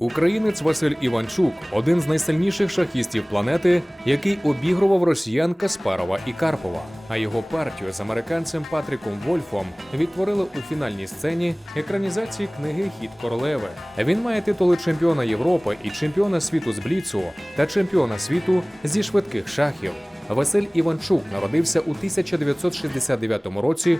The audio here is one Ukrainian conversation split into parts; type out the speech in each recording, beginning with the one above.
Українець Василь Іванчук один з найсильніших шахістів планети, який обігрував росіян Каспарова і Карпова. А його партію з американцем Патріком Вольфом відтворили у фінальній сцені екранізації книги Хід королеви. Він має титули чемпіона Європи і чемпіона світу з бліцу та чемпіона світу зі швидких шахів. Василь Іванчук народився у 1969 році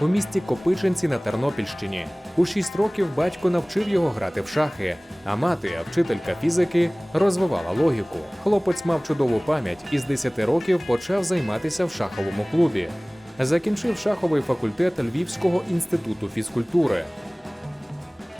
у місті Копичинці на Тернопільщині. У 6 років батько навчив його грати в шахи, а мати, вчителька фізики, розвивала логіку. Хлопець мав чудову пам'ять і з 10 років почав займатися в шаховому клубі. Закінчив шаховий факультет Львівського інституту фізкультури.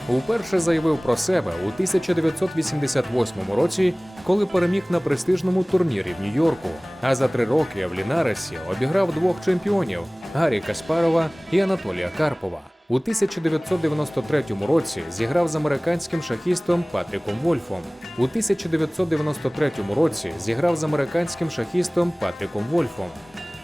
Уперше заявив про себе у 1988 році, коли переміг на престижному турнірі в Нью-Йорку. А за три роки в Лінаресі обіграв двох чемпіонів Гаррі Каспарова і Анатолія Карпова. У 1993 році зіграв з американським шахістом Патріком Вольфом. У 1993 році зіграв з американським шахістом Патріком Вольфом.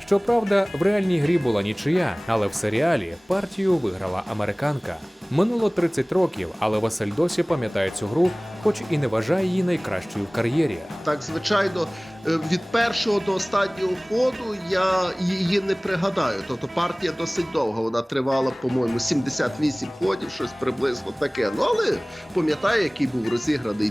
Щоправда, в реальній грі була нічия, але в серіалі партію виграла американка. Минуло 30 років, але Василь досі пам'ятає цю гру, хоч і не вважає її найкращою в кар'єрі. Так, звичайно, е, від першого до останнього ходу я її не пригадаю. Тобто партія досить довга. Вона тривала, по-моєму, 78 ходів, щось приблизно таке. Ну але пам'ятаю, який був розіграний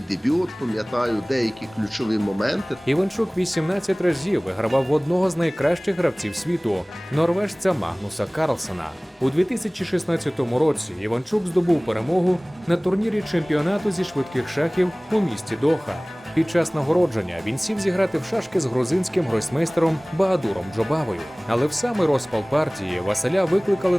дебют, пам'ятаю деякі ключові моменти. Іванчук 18 разів вигравав в одного з найкращих гравців світу норвежця Магнуса Карлсена. У 2016 році Іванчук здобув перемогу на турнірі чемпіонату зі швидких шахів у місті Доха. Під час нагородження він сів зіграти в шашки з грузинським гройсмейстером Баадуром Джобавою. Але в самий розпал партії Василя викликали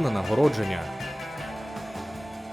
на нагородження.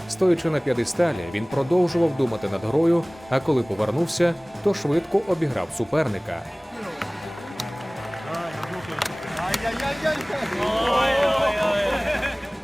Стоячи на п'єдесталі, він продовжував думати над грою, а коли повернувся, то швидко обіграв суперника.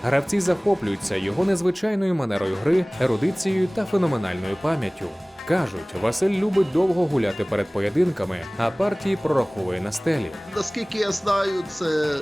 Гравці захоплюються його незвичайною манерою гри, ерудицією та феноменальною пам'яттю. Кажуть, Василь любить довго гуляти перед поєдинками, а партії прораховує на стелі. Наскільки я знаю, це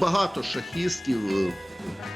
багато шахістів е,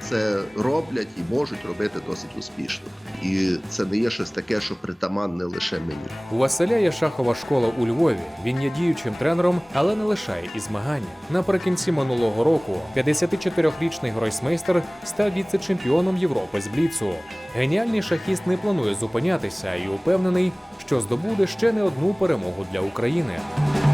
це роблять і можуть робити досить успішно. І це не є щось таке, що притаманне лише мені. У Василя є шахова школа у Львові. Він є діючим тренером, але не лишає і змагання. Наприкінці минулого року 54-річний гройсмейстер став віце-чемпіоном Європи з Бліцу. Геніальний шахіст не планує зупинятися і упевнений, що здобуде ще не одну перемогу для України.